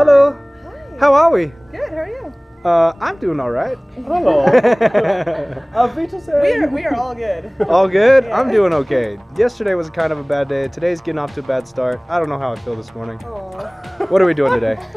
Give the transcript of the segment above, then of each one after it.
How are we? Good. How are you? Uh, I'm doing all right. Hello. Auf We Wiedersehen. are. We are all good. all good? Yeah. I'm doing okay. Yesterday was kind of a bad day. Today's getting off to a bad start. I don't know how I feel this morning. Aw. What are we doing today?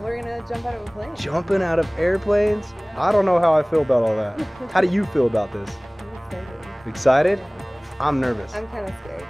We're gonna jump out of a plane. Jumping out of airplanes? I don't know how I feel about all that. How do you feel about this? I'm excited. Excited? I'm nervous. I'm kind of scared.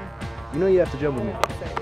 You know you have to jump with I'm me.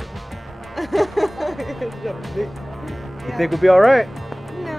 Excited. You think we'll be all right? No.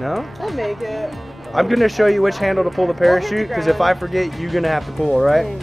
No? I'll make it. I'm gonna show you which handle to pull the We'll hit the parachute because if I forget, you're gonna have to pull, all right?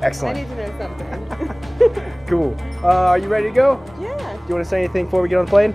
Thanks, Yeah. I need to know something. Cool. Uh, are you ready to go? Yeah. Do you want to say anything before we get on the plane?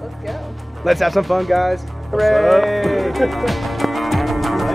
Let's go. Let's have some fun, guys. Hooray!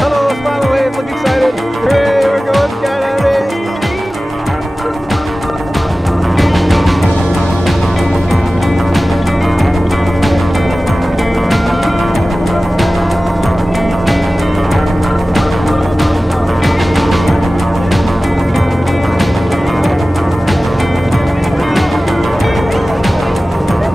Hello, smile and wave, look excited. Hooray, we're going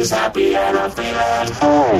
All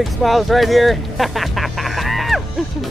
Big smiles right here. All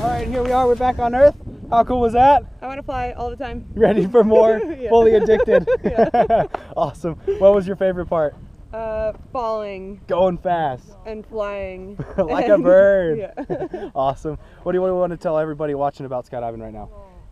right, here we are. We're back on Earth. How cool was that? I want to fly all the time. Ready for more? Yeah. Fully addicted. Yeah. awesome. What was your favorite part? Uh, falling Going fast. and flying. like a bird. Yeah. Awesome. What do you want to tell everybody watching about skydiving right now?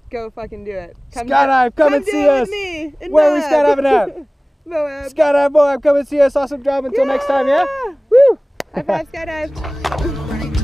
Go fucking do it. Skydive, come come and see it us. Me Where are we skydiving at? Moab. Skydive Moab, come and see us. Awesome job. Until next time, yeah? High five, skydive.